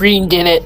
Green did it.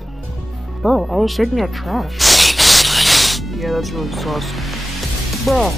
Bro, I was taking out trash. yeah, that's really sus. Bro.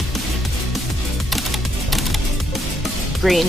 Green.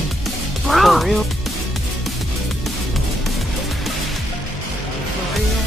Bro. For real? For real?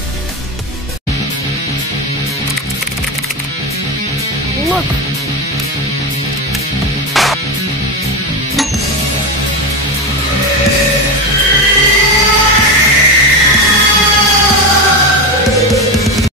Look!